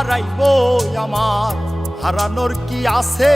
আমার। হারানোর কি আছে?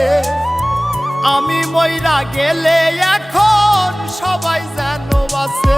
আমি মইরা গেলে এখন সবাই যেন আছে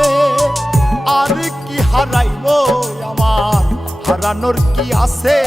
আর কি হারাইব আমার? হারানোর কি আছে?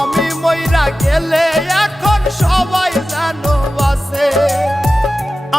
আমি ময়রা গেলে এখন সবাই যেন আছে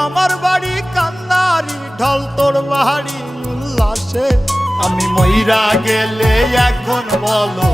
আমার বাড়ি কান্নারি, ঢল তোর বাড়ি উল্লাসে। আমি মইরা গেলে এখন বলো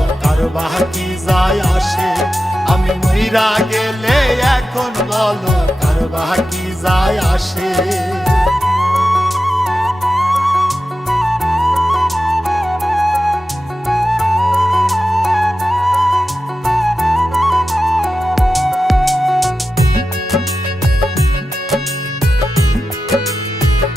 মইরা গেলে এখন বলো কার বাকি যায় আসে?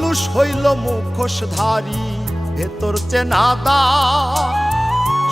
মানুষ হইল মুখোশধারী, ভেতর চেনাদা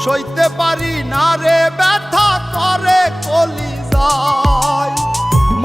সইতে পারি না রে, ব্যথা করে কলি যায়।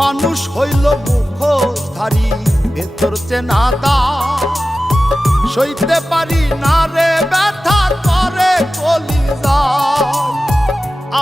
মানুষ হইল মুখোশধারী, ভেতর চেনাদা সইতে পারি না রে, ব্যথা করে কলি যায়।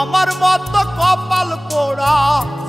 আমার মত কপাল পোড়া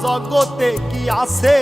জগতে কি আছে?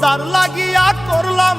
তার লাগিয়া করলাম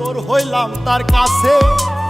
চোর হইলাম তার কাছে।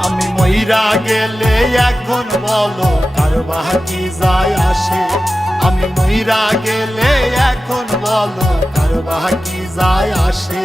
আমি মহিরা গেলে এখন বলো, কার বাহাকি যায় আসে? আমি মহিরা গেলে এখন বলো, কার বাহাকি যায় আসে?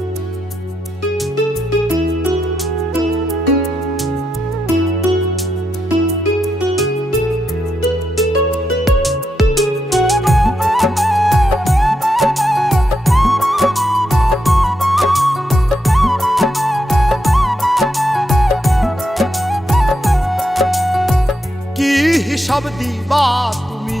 হিসাব দিবা তুমি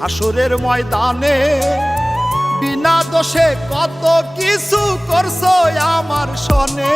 হাসরের ময়দানে। বিনা দোষে কত কিছু করছ আমার সনে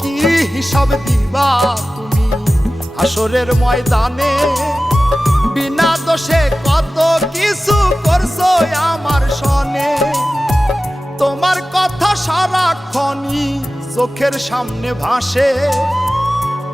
কি হিসাব দিবা তুমি হাসরের ময়দানে? বিনা দোষে কত কিছু করছ আমার সনে তোমার কথা সারাক্ষণই চোখের সামনে ভাসে।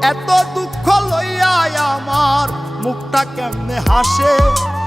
এত দুঃখ লইয়া আমার মুখটা কেমনে হাসে?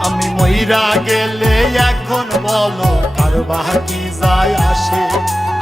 আমি মইরা গেলে এখন বলো, কারও বাহাকি যায় আসে?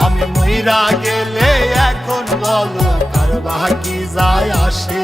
আমি মইরা গেলে এখন বলো, কারও বাহাকি যায় আসে?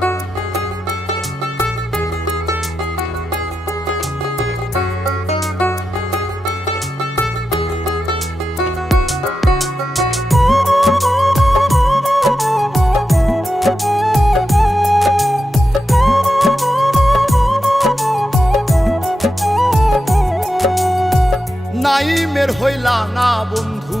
নাইমের হইলা না বন্ধু,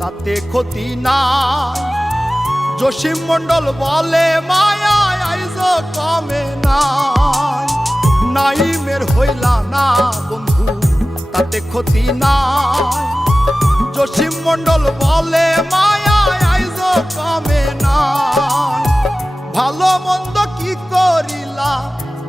তাতে ক্ষতি না। জসিম মন্ডল বলে, মায়া আইজ কমে না নাইমের হইলা না বন্ধু, তাতে ক্ষতি না জসিম মন্ডল বলে, মায়া আইজ কমে না ভালো মন্দ কি করিলা,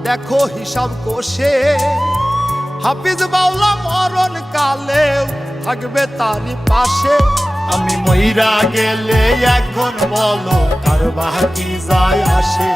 দেখো হিসাব কোষে। হাফিজ বাউলা মরণ কালে থাকবে তারই পাশে। আমি মইরা গেলে এখন বলো, কার বাকি যায় আসে?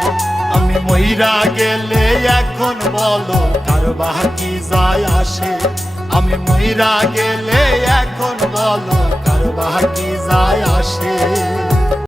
আমি মইরা গেলে এখন বলো, কার বাকি যায় আসে? আমি মইরা গেলে এখন বলো, কার বাকি যায় আসে?